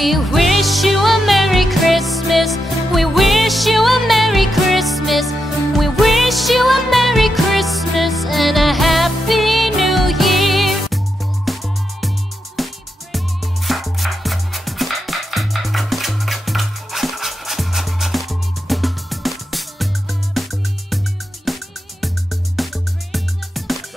We wish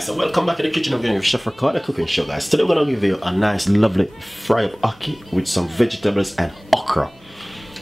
guys, so welcome back to the kitchen again with Chef Ricardo cooking show guys. Today we're gonna give you a nice lovely fry up ackee with some vegetables and okra.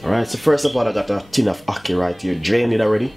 Alright, so first of all I got a tin of ackee right here, drained it already.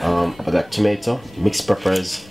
Um, I got tomato, mixed peppers,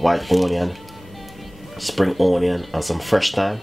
white onion, spring onion and some fresh thyme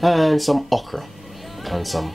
and some okra and some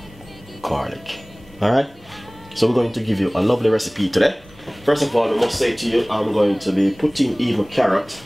garlic. Alright, so we're going to give you a lovely recipe today. First of all, I must say to you, I'm going to be putting even carrot.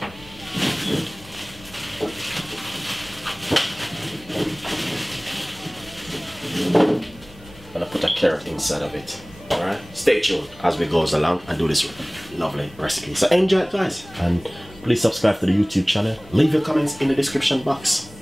I'm gonna put a carrot inside of it. Alright, stay tuned as we goes along and do this lovely recipe. So enjoy it guys and please subscribe to the YouTube channel. Leave your comments in the description box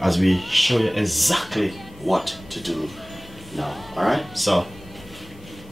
as we show you exactly what to do now. Alright, so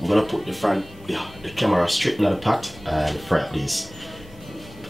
I'm gonna put the front yeah, the camera straight in the pot and fry up these.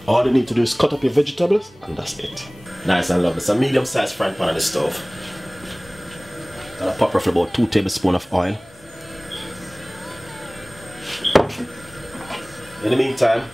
All you need to do is cut up your vegetables and that's it. Nice and lovely. It's a medium sized frying pan on the stove. Gonna pop roughly about two tablespoons of oil. In the meantime,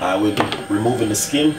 I will be removing the skin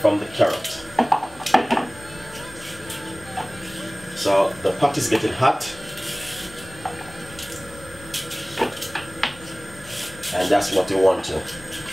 from the carrot. So the pot is getting hot. And that's what you want to.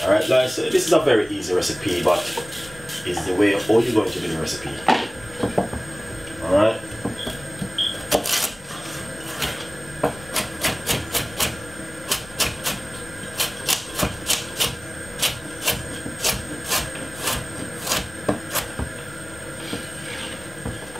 Alright guys, so this is a very easy recipe, but it's the way all you're going to do the recipe. Alright.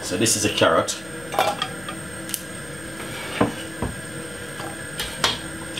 So this is a carrot.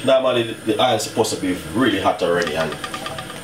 Normally the, the oil is supposed to be really hot already and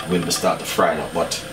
when we start to fry now, but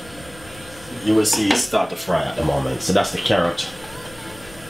you will see it start to fry at the moment. So that's the carrot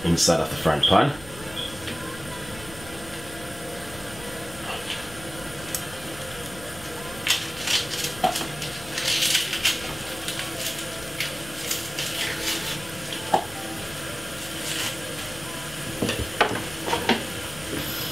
inside of the frying pan.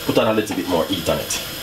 Put on a little bit more heat on it.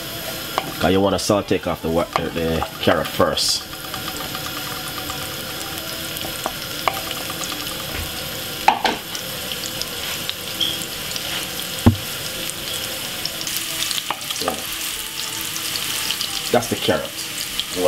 Cause you want to salt take off the, the, the carrot first. That's the carrot. You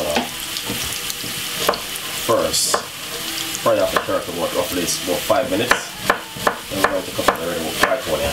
first fry off the carrot for about roughly about five minutes. Then we're going to cook already with uh, white onion.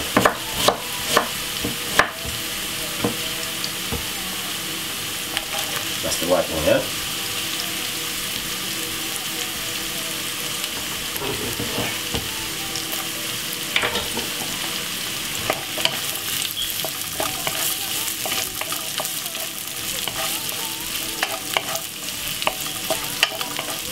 That's the white yeah?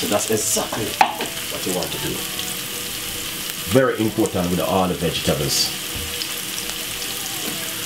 So that's exactly what you want to do. Very important with all the vegetables.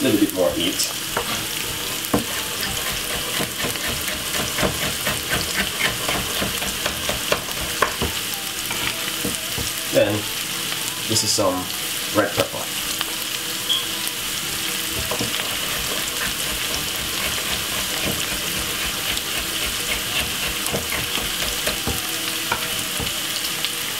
A little bit more heat. Then this is some red pepper.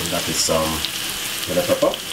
And that is some red pepper.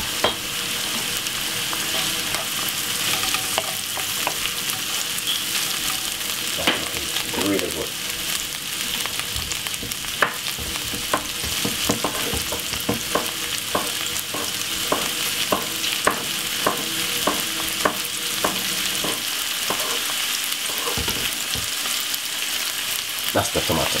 That's the tomato.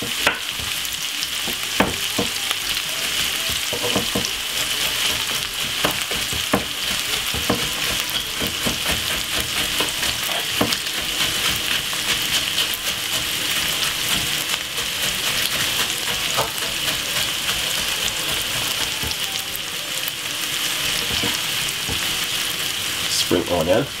spring onion.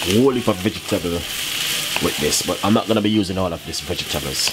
Whole heap of vegetable with this, but I'm not gonna be using all of these vegetables.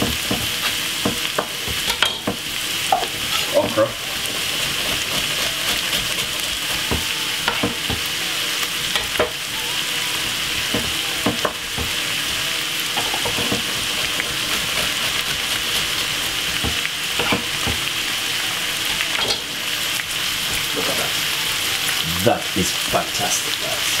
That is fantastic, guys.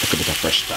Look a bit of fresh.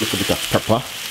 Look a bit of pepper.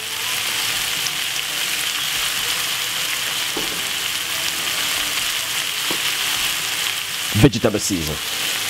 Vegetable season.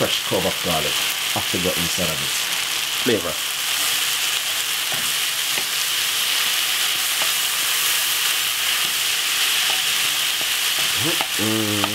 Fresh clove of garlic after got inside of its flavor. Mm-hmm.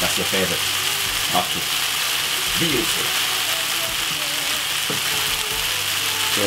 That's your favorite. Okay. Beautiful. You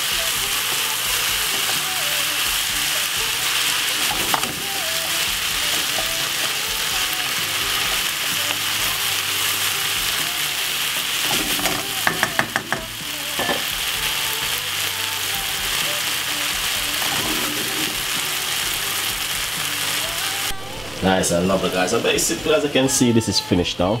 Nice and lovely guys. So basically as you can see this is finished now.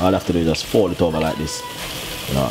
All I have to do is just fold it over like this. Now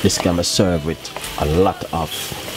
this can be served with a lot of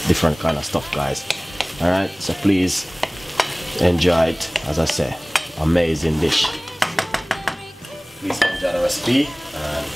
different kind of stuff guys. Alright, so please enjoy it as I say. Amazing dish. Please enjoy the recipe and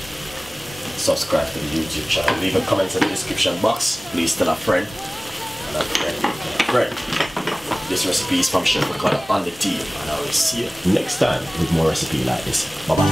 subscribe to the YouTube channel. Leave a comment in the description box. Please tell a friend and a friend and a friend. This recipe is from Chef Ricardo on the team and I will see you next time with more recipe like this. Bye bye.